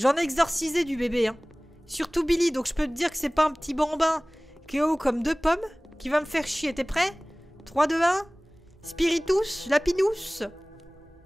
J'en ai exorcisé du bébé, hein. Surtout Billy, donc je peux te dire que c'est pas un petit bambin qui est haut comme deux pommes, qui va me faire chier. T'es prêt? 3, 2, 1. Spiritus, Lapinus.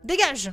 Dégage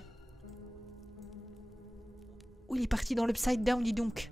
Oh, il est parti dans l'upside down, dis donc.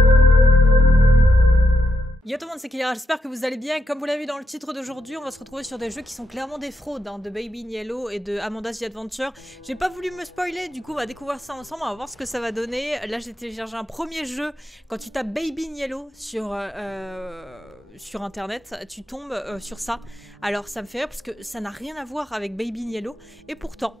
Yo tout le monde, c'est Kira, j'espère que vous allez bien. Comme vous l'avez vu dans le titre d'aujourd'hui, on va se retrouver sur des jeux qui sont clairement des fraudes, hein, de Baby in Yellow et de Amanda's The Adventure. J'ai pas voulu me spoiler, du coup on va découvrir ça ensemble, on va voir ce que ça va donner. Là j'ai téléchargé un premier jeu, quand tu tapes Baby in Yellow sur, euh, sur internet, tu tombes euh, sur ça. Alors ça me fait rire parce que ça n'a rien à voir avec Baby in Yellow, et pourtant,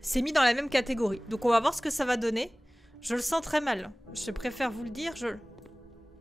c'est mis dans la même catégorie. Donc on va voir ce que ça va donner. Je le sens très mal, je préfère vous le dire, je...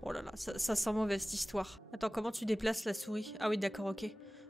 Oh là là, ça, sent mauvaise cette histoire. Attends, comment tu déplaces la souris? Ah oui, d'accord, ok.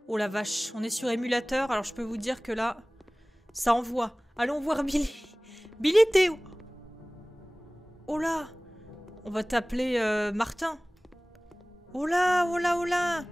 Oh la vache, on est sur émulateur, alors je peux vous dire que là, ça envoie. Allons voir Billy. Billy, t'es où? Oh là On va t'appeler euh, Martin. Oh là, oh là, oh là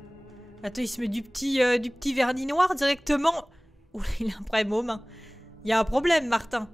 Attends, il se met du petit, euh, du petit vernis noir directement. Oh là, il a un problème aux mains. Il y a un problème, Martin.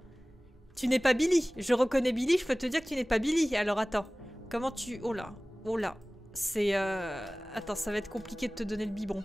Tu n'es pas Billy. Je reconnais Billy, je peux te dire que tu n'es pas Billy. Alors attends. Comment tu... Oh là. Oh là. C'est... Euh... Attends, ça va être compliqué de te donner le biberon.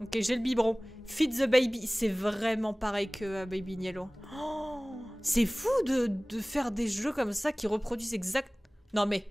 Ok, j'ai le biberon. Feed the baby. C'est vraiment pareil que euh, Baby Niello. Oh, c'est fou de, de, faire des jeux comme ça qui reproduisent exact... Non mais...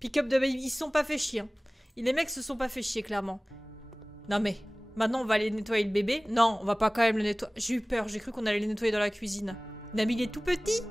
Pick up the baby. Ils sont pas fait chier. Hein. Les mecs se sont pas fait chier, clairement. Non mais... Maintenant, on va aller nettoyer le bébé. Non, on va pas quand même le nettoyer. J'ai eu peur. J'ai cru qu'on allait le nettoyer dans la cuisine. Nami, il est tout petit.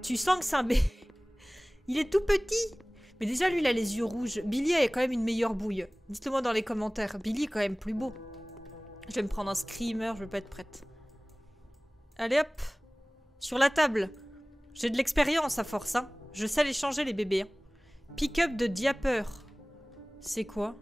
Tu sens que c'est un bébé... Il est tout petit Mais déjà, lui, il a les yeux rouges. Billy a quand même une meilleure bouille. Dites-le moi dans les commentaires. Billy est quand même plus beau. Je vais me prendre un screamer, je vais pas être prête. Allez hop Sur la table J'ai de l'expérience à force, hein. Je sais les changer, les bébés. Hein. Pick-up de diaper. C'est quoi?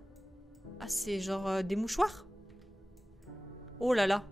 Ah, c'est genre euh, des mouchoirs? Oh là là.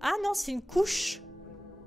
Ah non, c'est une couche.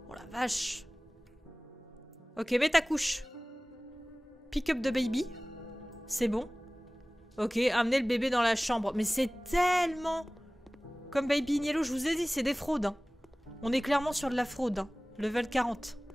Oh la vache. Ok, mets ta couche. Pick up the baby. C'est bon. Ok, amener le bébé dans la chambre. Mais c'est tellement... Comme Baby Niello, je vous ai dit, c'est des fraudes. Hein. On est clairement sur de la fraude. Hein. Level 40.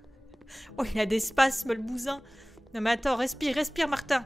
Oh, il a des spasmes, le bousin. Non mais attends, respire, respire, Martin.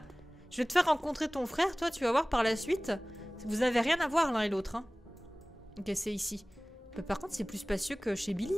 Je vais te faire rencontrer ton frère, toi, tu vas voir par la suite. Vous avez rien à voir l'un et l'autre. Hein. Ok, c'est ici. par contre, c'est plus spacieux que chez Billy.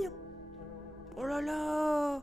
Oh là là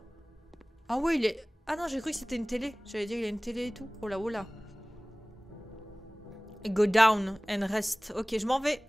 ah ouais, il est... Ah non, j'ai cru que c'était une télé. J'allais dire, il a une télé et tout. Oh là, oh là. Go down and rest. Ok, je m'en vais.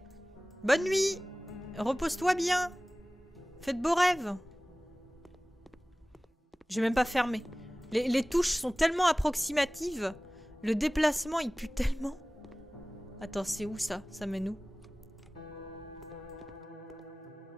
Bonne nuit. Repose-toi bien. Faites beaux rêves. Je vais même pas fermer. Les, les, touches sont tellement approximatives. Le déplacement, il pue tellement. Attends, c'est où ça? Ça mène où?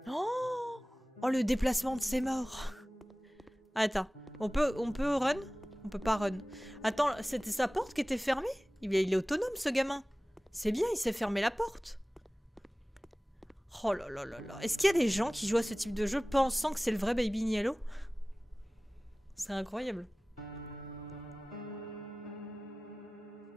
Oh Oh, le déplacement de ses morts. Attends. On peut, on peut run? On peut pas run. Attends, c'était sa porte qui était fermée? Il est, il est autonome ce gamin. C'est bien, il s'est fermé la porte. Oh là là là là. Est-ce qu'il y a des gens qui jouent à ce type de jeu pensant que c'est le vrai Baby Niello? C'est incroyable.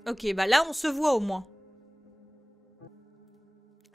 Ok, bah là on se voit au moins.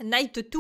Night 2.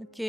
Ok.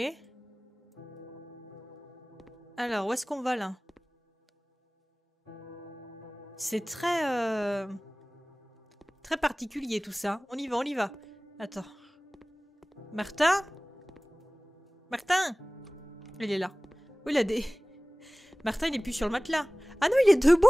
Alors, où est-ce qu'on va là? C'est très... Euh, très particulier tout ça. On y va, on y va. Attends. Martin? Martin? Il est là. Oui, il a des... Martin, il est plus sur le matelas. Ah non, il est debout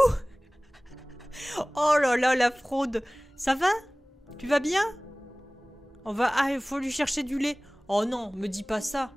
Oh là là, la fraude Ça va? Tu vas bien? On va... Ah, il faut lui chercher du lait. Oh non, me dis pas ça.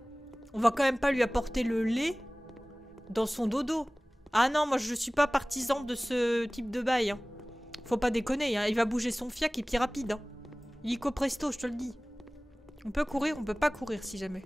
On va quand même pas lui apporter le lait dans son dodo. Ah non, moi je suis pas partisan de ce type de bail. Hein. Faut pas déconner, hein. il va bouger son fiac et puis rapide. Hein. Presto, je te le dis. On peut courir, on peut pas courir si jamais.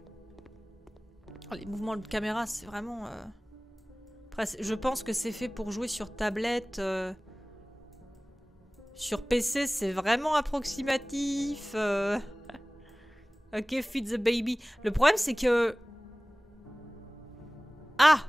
Oh, les mouvements de caméra, c'est vraiment... Euh, je pense que c'est fait pour jouer sur tablette. Euh, sur PC, c'est vraiment approximatif. Euh... Ok, feed the baby. Le problème, c'est que... Ah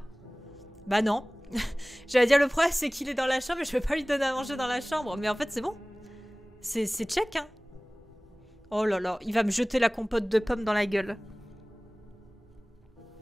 Bah non. J'allais dire, le problème, c'est qu'il est dans la chambre et je vais pas lui donner à manger dans la chambre. Mais en fait, c'est bon. C'est check, hein Oh là là, il va me jeter la compote de pommes dans la gueule.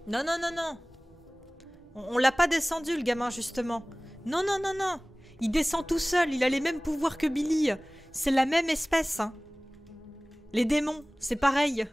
Non, non, non, non. On, on l'a pas descendu, le gamin, justement. Non, non, non, non. Il descend tout seul, il a les mêmes pouvoirs que Billy. C'est la même espèce, hein. Les démons, c'est pareil.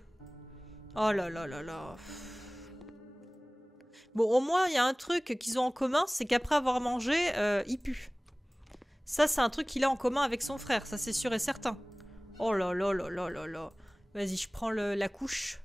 Oh là là là là. Bon, au moins, il y a un truc qu'ils ont en commun, c'est qu'après avoir mangé, euh, il pue. Ça, c'est un truc qu'il a en commun avec son frère, ça c'est sûr et certain. Oh là là là là là là. Vas-y, je prends la couche.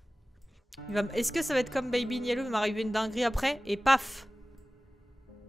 Est-ce que ça va être comme Baby Yellow Il va m'arriver une dinguerie après et paf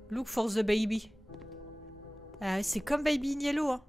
Look for the baby. Ah, c'est comme Baby Yellow, hein.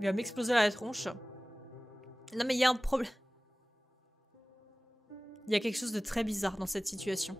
Il va m'exploser la tronche. Non mais il y a un problème. Il y a quelque chose de très bizarre dans cette situation.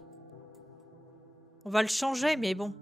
On va le changer, mais bon.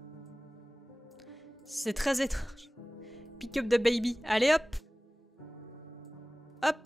C'est très étrange. Pick up the baby. Allez, hop Hop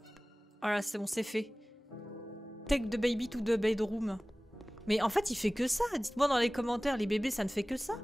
Voilà, c'est bon, c'est fait. Take the baby to the bedroom. Mais en fait, il fait que ça. Dites-moi dans les commentaires, les bébés, ça ne fait que ça.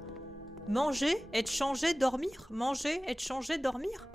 Manger, être changé, dormir. Manger, être changé, dormir.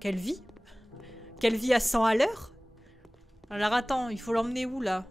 Quelle vie Quelle vie à 100 à l'heure? Alors attends, il faut l'emmener où là?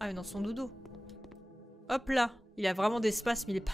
Ah mais dans son dodo. Hop là Il a vraiment d'espace mais il est pas...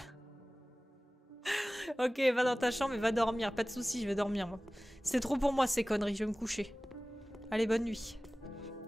ok, va dans ta chambre et va dormir. Pas de soucis, je vais dormir. C'est trop pour moi ces conneries, je vais me coucher. Allez, bonne nuit.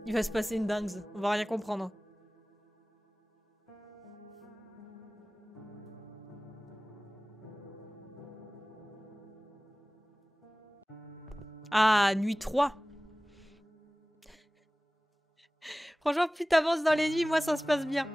Il va se passer une dingue, on va rien comprendre. Ah, nuit 3. Franchement, plus t'avances dans les nuits, moi ça se passe bien.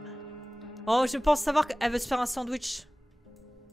Oh, je pense savoir qu'elle veut se faire un sandwich.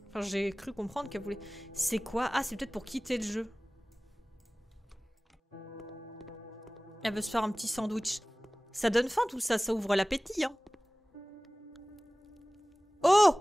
Enfin, j'ai cru comprendre qu'elle voulait... C'est quoi? Ah, c'est peut-être pour quitter le jeu. Elle veut se faire un petit sandwich. Ça donne faim tout ça, ça ouvre l'appétit, hein. Oh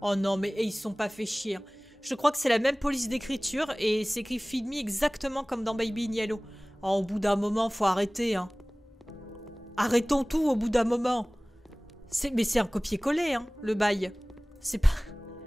Oh non, mais ils se sont pas fait chier. Hein. Je crois que c'est la même police d'écriture et c'est écrit Feed Me exactement comme dans Baby in Yellow. Oh, au bout d'un moment, faut arrêter, hein. Arrêtons tout au bout d'un moment. Mais c'est un copier-coller, hein, le bail. C'est pas...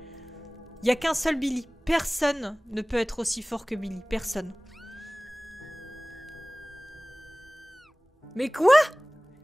Il y a qu'un seul Billy. Personne ne peut être aussi fort que Billy. Personne. Mais quoi?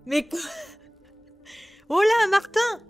Mais quoi? Oh là, Martin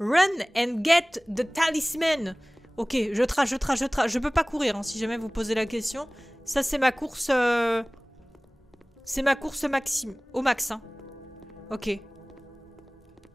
Run and get the talisman Ok, je trace, je trace, je trace. Je peux pas courir, hein, si jamais vous posez la question. Ça, c'est ma course... Euh, c'est ma course maxime. Au max, hein. Ok.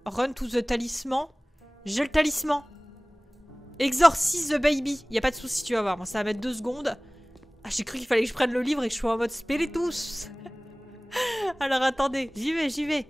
Run to the talisman. J'ai le talisman. Exorcise the baby. Y a pas de souci, tu vas voir. ça va mettre deux secondes. Ah, j'ai cru qu'il fallait que je prenne le livre et que je sois en mode spiritus. Alors, attendez. J'y vais, j'y vais.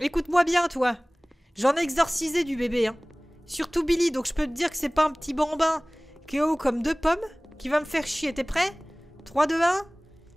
Écoute-moi bien, toi. J'en ai exorcisé du bébé, hein. Surtout Billy, donc je peux te dire que c'est pas un petit bambin qui est haut comme deux pommes qui va me faire chier. T'es prêt? 3, 2, 1.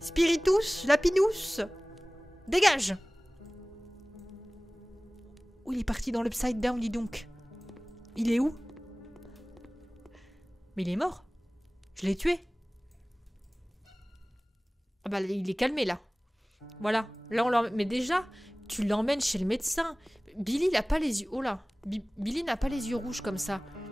Spiritus, Lapinus. Dégage Où il est parti dans l'upside down, dis donc? Il est où? Mais il est mort. Je l'ai tué. Ah bah il est calmé là. Voilà. Là on Mais déjà, tu l'emmènes chez le médecin. Billy, il a pas les yeux... Oh là Billy n'a pas les yeux rouges comme ça.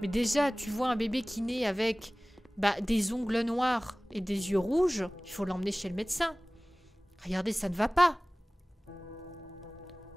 Mais déjà, tu vois un bébé qui naît avec bah, des ongles noirs et des yeux rouges, il faut l'emmener chez le médecin. Regardez, ça ne va pas.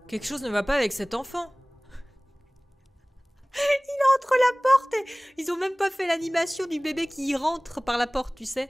Quelque chose ne va pas avec cet enfant. il entre la porte et ils ont même pas fait l'animation du bébé qui rentre par la porte, tu sais.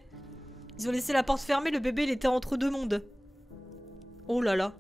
Ils ont laissé la porte fermée, le bébé il était entre deux mondes. Oh là là.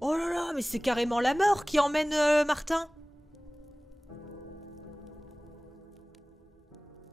Oh là là, mais c'est carrément la mort qui emmène euh, Martin.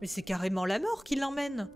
Mais c'est carrément la mort qui l'emmène.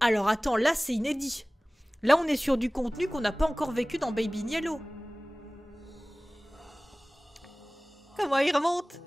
Alors attends, là c'est inédit. Là on est sur du contenu qu'on n'a pas encore vécu dans Baby Yellow. Comment il remonte?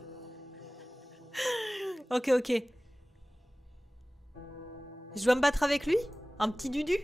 Ok, ok. Je dois me battre avec lui? Un petit dudu?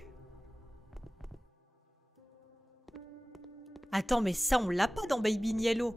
Attends, mais ça, on l'a pas dans Baby Yellow.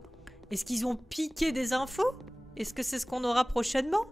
Est-ce qu'ils ont piqué des infos? Est-ce que c'est ce qu'on aura prochainement?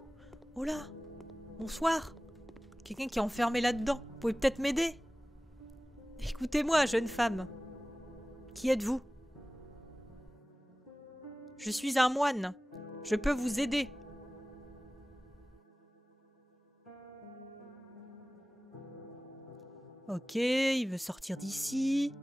Oh là Bonsoir Quelqu'un qui est enfermé là-dedans. Vous pouvez peut-être m'aider? Écoutez-moi, jeune femme. Qui êtes-vous? Je suis un moine. Je peux vous aider. Ok, il veut sortir d'ici.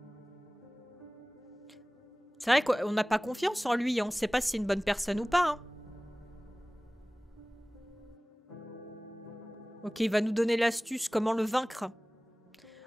C'est vrai qu'on n'a pas confiance en lui. On ne sait pas si c'est une bonne personne ou pas. Hein. Ok, il va nous donner l'astuce. Comment le vaincre.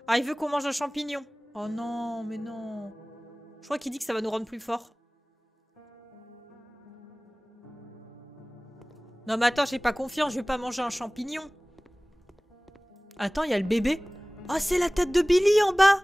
Ah, il veut qu'on mange un champignon. Oh non, mais non. Je crois qu'il dit que ça va nous rendre plus forts. Non mais attends, j'ai pas confiance. Je vais pas manger un champignon. Attends, il y a le bébé. Oh, c'est la tête de Billy en bas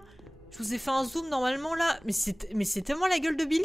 Je vous ai fait un zoom normalement là. Mais c'est tellement la gueule de Billy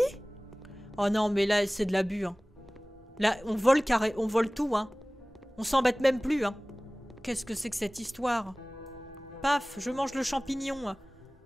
Oh non, mais là, c'est de l'abus. Hein. Là, on vole carré, on vole tout. Hein. On s'embête même plus. Hein. Qu'est-ce que c'est que cette histoire? Paf, je mange le champignon.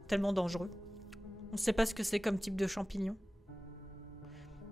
Tellement dangereux. On sait pas ce que c'est comme type de champignon.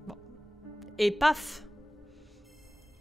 Bon. Et paf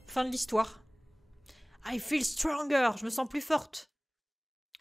Fin de l'histoire. I feel stronger. Je me sens plus forte.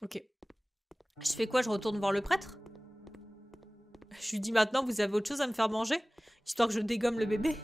Ok. Je fais quoi Je retourne voir le prêtre? Je lui dis maintenant, vous avez autre chose à me faire manger? Histoire que je dégomme le bébé.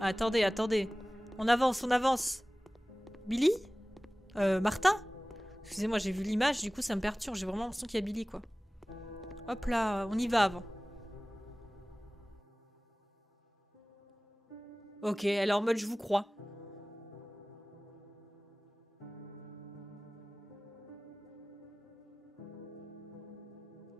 attendez, attendez. On avance, on avance. Billy? Euh, Martin Excusez-moi, j'ai vu l'image, du coup ça me perturbe. J'ai vraiment l'impression qu'il y a Billy, quoi. Hop là, on y va avant. Ok, elle est en mode je vous crois.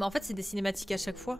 Mais en fait, c'est des cinématiques à chaque fois.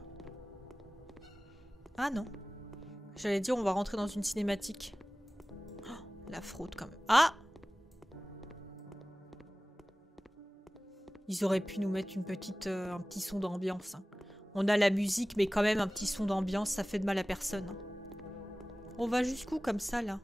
Ah non. J'allais dire, on va rentrer dans une cinématique. Oh, la fraude, quand même. Ah Ils auraient pu nous mettre une petite, euh, un petit son d'ambiance. Hein. On a la musique, mais quand même, un petit son d'ambiance, ça fait de mal à personne. Hein. On va jusqu'où, comme ça, là?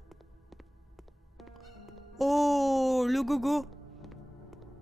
Oh, le gogo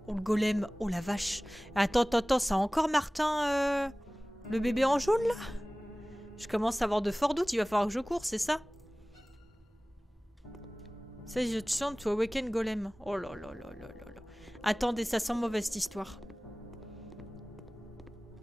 Oh, le golem. Oh, la vache. Attends, attends, attends. C'est encore Martin, euh, le bébé en jaune, là? Je commence à avoir de forts doutes. Il va falloir que je cours, c'est ça? Say the chant to awaken golem. Oh là là là là là. Attendez, ça sent mauvaise histoire.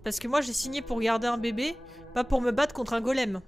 Parce que moi, j'ai signé pour garder un bébé, pas pour me battre contre un golem.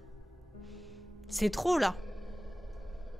C'est trop, là.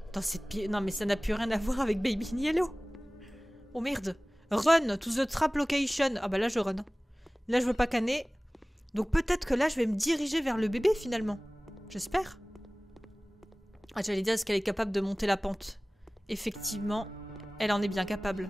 Attends, cette Non, mais ça n'a plus rien à voir avec Baby Yellow. Oh, merde. Run to the trap location. Ah bah là, je run. Là, je veux pas canner. Donc peut-être que là, je vais me diriger vers le bébé, finalement. J'espère. Ah, j'allais dire, est-ce qu'elle est capable de monter la pente? Effectivement, elle en est bien capable.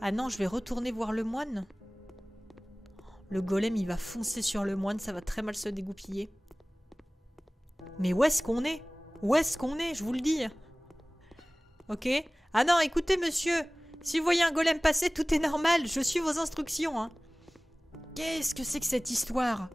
Ah non, je vais retourner voir le moine. Le golem, il va foncer sur le moine, ça va très mal se dégoupiller. Mais où est-ce qu'on est? Où est-ce qu'on est? Je vous le dis. Ok Ah non, écoutez, monsieur si vous voyez un golem passer, tout est normal. Je suis vos instructions. Hein. Qu'est-ce que c'est que cette histoire?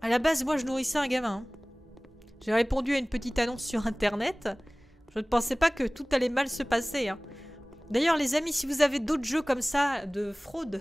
À la base, moi, je nourrissais un gamin. Hein. J'ai répondu à une petite annonce sur Internet. Je ne pensais pas que tout allait mal se passer. Hein. D'ailleurs, les amis, si vous avez d'autres jeux comme ça de fraude,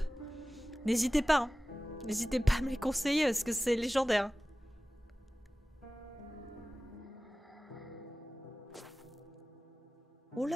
n'hésitez pas. N'hésitez pas à me les conseiller parce que c'est légendaire. Oh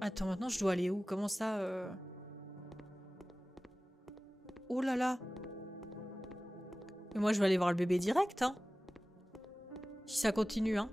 Attends, maintenant je dois aller où? Comment ça euh... Oh là là Mais moi je vais aller voir le bébé direct, hein Si ça continue, hein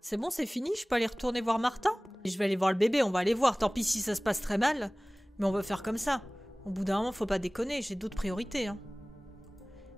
C'est bon, c'est fini Je peux aller retourner voir Martin Je vais aller voir le bébé, on va aller voir. Tant pis si ça se passe très mal. Mais on va faire comme ça. Au bout d'un moment, faut pas déconner, j'ai d'autres priorités, hein.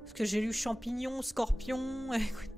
Parce que j'ai lu champignon, scorpion...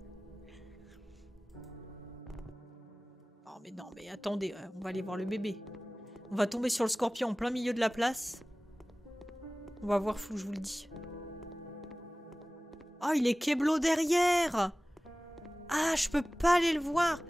mais non, mais attendez, euh, on va aller voir le bébé. On va tomber sur le scorpion en plein milieu de la place. On va voir fou, je vous le dis. Oh, il est Keblo derrière Ah, je peux pas aller le voir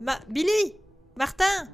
Ma... Billy Martin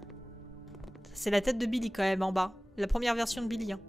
C'est la tête de Billy quand même en bas. La première version de Billy. Hein.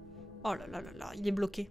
Oh là là là là, il est bloqué.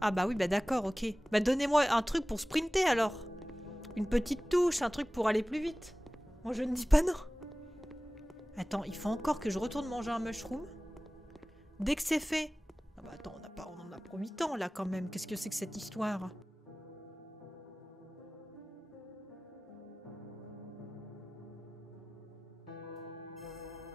Ah bah oui, bah d'accord, ok. Bah donnez-moi un truc pour sprinter alors. Une petite touche, un truc pour aller plus vite. Moi je ne dis pas non. Attends, il faut encore que je retourne manger un mushroom? Dès que c'est fait ah bah Attends, on, a pas, on en a pour 8 ans là quand même. Qu'est-ce que c'est que cette histoire?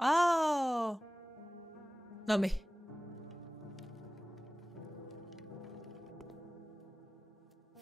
Oh Non mais...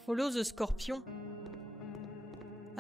Follow the scorpion.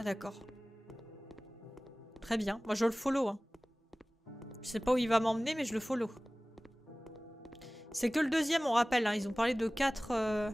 D'accord. Très bien. Moi je le follow. Hein. Je sais pas où il va m'emmener mais je le follow. C'est que le deuxième on rappelle. Hein. Ils ont parlé de 4... Euh,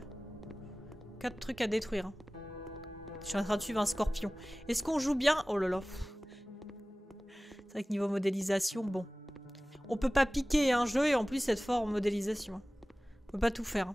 quatre trucs à détruire. Hein. Je suis en train de suivre un scorpion. Est-ce qu'on joue bien? Oh là là. C'est vrai que niveau modélisation, bon. On peut pas piquer un jeu et en plus être fort en modélisation. On peut pas tout faire.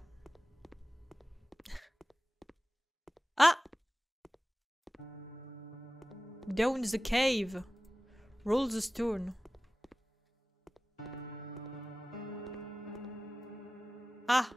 Down the cave. Roll the stone. Ah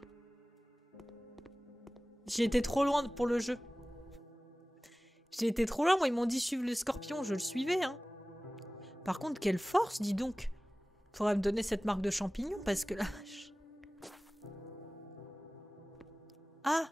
J'ai été trop loin pour le jeu. J'ai été trop loin, moi ils m'ont dit suivre le scorpion, je le suivais hein. Par contre, quelle force, dis donc Faudrait me donner cette marque de champignon parce que là... Ah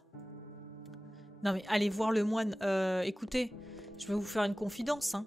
Non mais allez voir le moine. Euh, écoutez, je vais vous faire une confidence. Hein.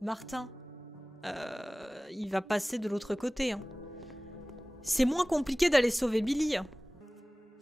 Martin, euh, il va passer de l'autre côté. Hein. C'est moins compliqué d'aller sauver Billy. Hein.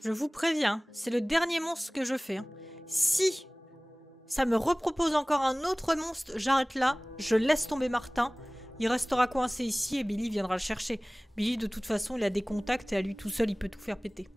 Je vous préviens, c'est le dernier monstre que je fais. Hein. Si ça me repropose encore un autre monstre, j'arrête là, je laisse tomber Martin. Il restera coincé ici et Billy viendra le chercher. Billy, de toute façon, il a des contacts et à lui tout seul, il peut tout faire péter.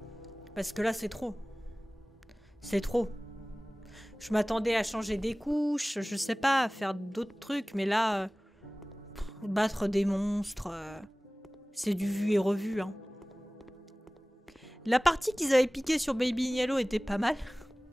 Parce que là, c'est trop. C'est trop. Je m'attendais à changer des couches, je sais pas, à faire d'autres trucs, mais là, euh, battre des monstres, euh, c'est du vu et revu. Hein. La partie qu'ils avaient piquée sur Baby Yellow était pas mal.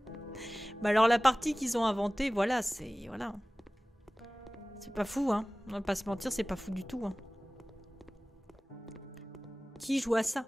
bah alors la partie qu'ils ont inventée, voilà, c'est... Voilà. C'est pas fou, hein. On va pas se mentir, c'est pas fou du tout, hein. Qui joue à ça?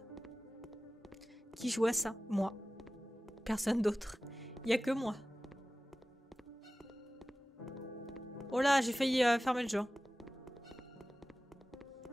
Qui joue à ça? Moi. Personne d'autre. Il y a que moi. Oh là, j'ai failli euh, fermer le jeu.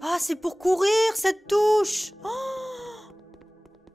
Ah, c'est pour courir, cette touche oh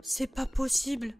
C'est pas possible.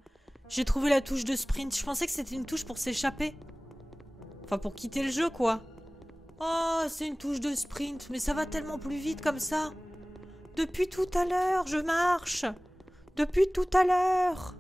J'ai trouvé la touche de sprint. Je pensais que c'était une touche pour s'échapper. Enfin, pour quitter le jeu, quoi. Oh, c'est une touche de sprint, mais ça va tellement plus vite comme ça. Depuis tout à l'heure, je marche. Depuis tout à l'heure.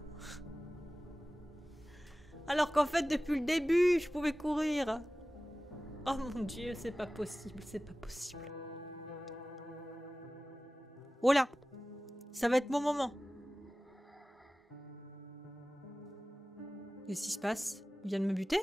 Alors qu'en fait, depuis le début, je pouvais courir. Oh mon dieu, c'est pas possible, c'est pas possible. Oh là Ça va être mon moment. Qu'est-ce qui se passe? Il vient de me buter?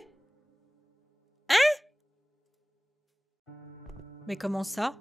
Mais comment ça?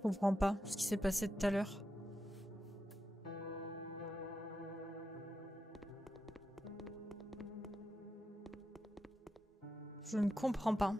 Comprends pas ce qui s'est passé tout à l'heure. Je ne comprends pas.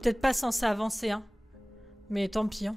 Peut-être pas censé avancer, hein. Mais tant pis, hein.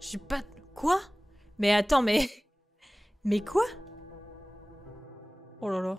Je suis pas... Quoi? Mais attends, mais... Mais quoi? Oh là là.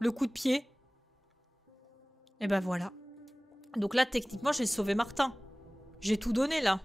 Le coup de pied. Et ben voilà. Donc là, techniquement, j'ai sauvé Martin. J'ai tout donné, là.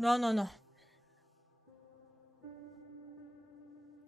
Non, non, non.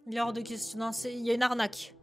Il est hors de question. Non, il y a une arnaque.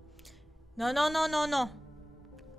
Non, non, non, non, non.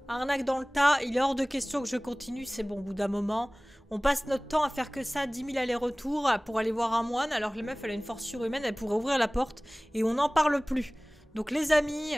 Arnaque dans le tas. Il est hors de question que je continue. C'est bon, au bout d'un moment. On passe notre temps à faire que ça. 10 000 allers-retours pour aller voir un moine. Alors que la meuf, elle a une force surhumaine. Elle pourrait ouvrir la porte. Et on n'en parle plus. Donc, les amis...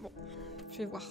Bon, je vais voir.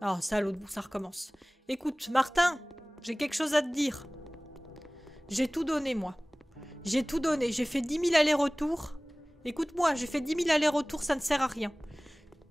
Ah, ça, l'autre bout, ça recommence. Écoute, Martin, j'ai quelque chose à te dire. J'ai tout donné, moi. J'ai tout donné. J'ai fait 10 000 allers-retours. Écoute-moi, j'ai fait 10 000 allers-retours, ça ne sert à rien.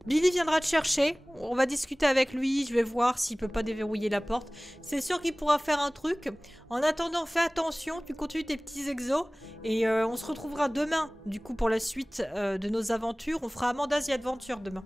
Billy viendra te chercher. On va discuter avec lui. Je vais voir s'il peut pas déverrouiller la porte. C'est sûr qu'il pourra faire un truc. En attendant, fais attention. Tu continues tes petits exos. Et euh, on se retrouvera demain, du coup, pour la suite euh, de nos aventures. On fera Amanda's Adventure demain.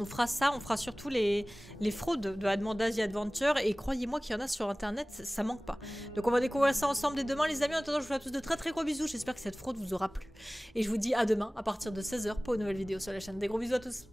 On fera ça, on fera surtout les, fraudes de Amanda's Adventure. Et croyez-moi qu'il y en a sur internet, ça manque pas. Donc on va découvrir ça ensemble dès demain, les amis. En attendant, je vous fais à tous de très très gros bisous. J'espère que cette fraude vous aura plu. Et je vous dis à demain à partir de 16h pour une nouvelle vidéo sur la chaîne. Des gros bisous à tous.